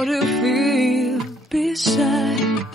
Do you feel beside?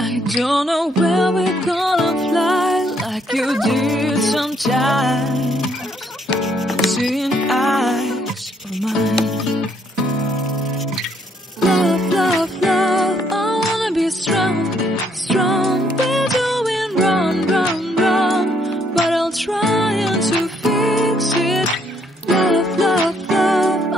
I don't know where we're gonna fly like you did sometimes. Seeing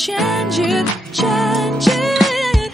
change it, change it.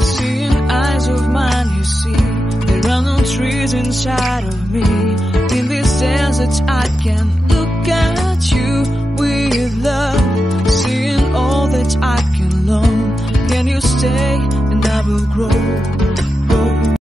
Seeing eyes of mine, you see, there are no trees inside of me. In this desert, I can look at